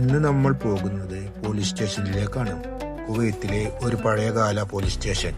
ഇന്ന് നമ്മൾ പോകുന്നത് പോലീസ് സ്റ്റേഷനിലേക്കാണ്. കുവൈത്തിലെ ഒരു പഴയകാല പോലീസ് സ്റ്റേഷൻ.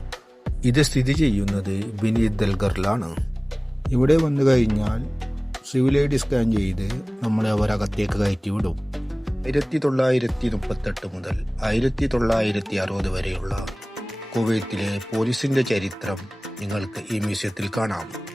ഇത് സ്ഥിതി ചെയ്യുന്നത് ബിനീത് ദൽഗറിലാണ്. ഇവിടെ വന്നു കഴിഞ്ഞാൽ സിവിൽ സ്കാൻ ചെയ്ത് നമ്മളെ അവരകത്തേക്ക് കയറ്റി വിടും ആയിരത്തി തൊള്ളായിരത്തി മുപ്പത്തെട്ട് മുതൽ ആയിരത്തി തൊള്ളായിരത്തി അറുപത് വരെയുള്ള കുവൈത്തിലെ പോലീസിന്റെ ചരിത്രം നിങ്ങൾക്ക് ഈ മ്യൂസിയത്തിൽ കാണാം.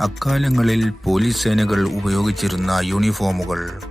അക്കാലങ്ങളിൽ പോലീസ് സേനകൾ ഉപയോഗിച്ചിരുന്ന യൂണിഫോമുകൾ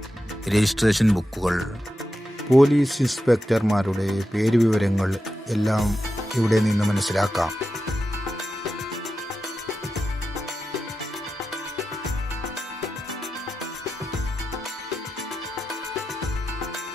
രജിസ്ട്രേഷൻ ബുക്കുകൾ. പോലീസ് ഇൻസ്പെക്ടർമാരുടെ പേര് വിവരങ്ങൾ എല്ലാം ഇവിടെ നിന്ന് മനസ്സിലാക്കാം.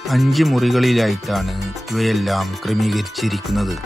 അഞ്ച് മുറികളിലായിട്ടാണ് ഇവയെല്ലാം ക്രമീകരിച്ചിരിക്കുന്നത്.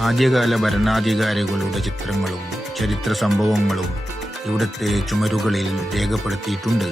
ആദ്യകാല ഭരണാധികാരികളുടെ ചിത്രങ്ങളും ചരിത്ര സംഭവങ്ങളും ഇവിടുത്തെ ചുമരുകളിൽ രേഖപ്പെടുത്തിയിട്ടുണ്ട്.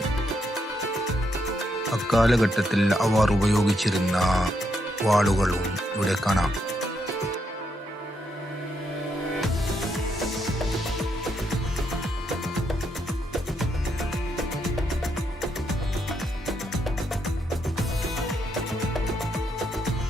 അക്കാലഘട്ടത്തിൽ അവർ ഉപയോഗിച്ചിരുന്ന വാളുകളും ഇവിടെ കാണാം.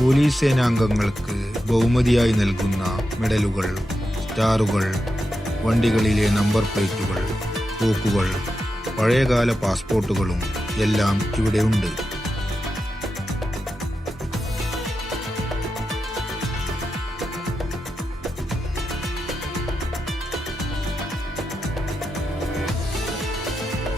പോലീസ് സേനാംഗങ്ങൾക്ക് ബഹുമതിയായി നൽകുന്ന മെഡലുകൾ സ്റ്റാറുകൾ വണ്ടികളിലെ നമ്പർ പ്ലേറ്റുകൾ പൂക്കുകൾ പഴയകാല പാസ്പോർട്ടുകളും എല്ലാം ഇവിടെ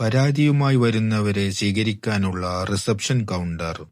പരാതിയുമായി വരുന്നവരെ സ്വീകരിക്കാനുള്ള റിസപ്ഷൻ കൗണ്ടർ.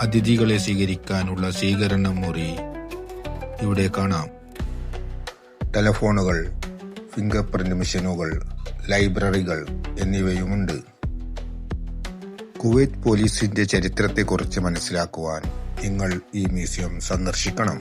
അതിഥികളെ സ്വീകരിക്കാനുള്ള സ്വീകരണ മുറി ഇവിടെ കാണാം. ടെലഫോണുകൾ ഫിംഗർ പ്രിന്റ് മെഷീനുകൾ ലൈബ്രറികൾ എന്നിവയുമുണ്ട്. കുവൈത്ത് പോലീസിന്റെ ചരിത്രത്തെക്കുറിച്ച് മനസ്സിലാക്കുവാൻ നിങ്ങൾ ഈ മ്യൂസിയം സന്ദർശിക്കണം.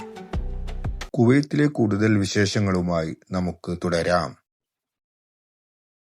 കുവൈത്തിലെ കൂടുതൽ വിശേഷങ്ങളുമായി നമുക്ക് തുടരാം.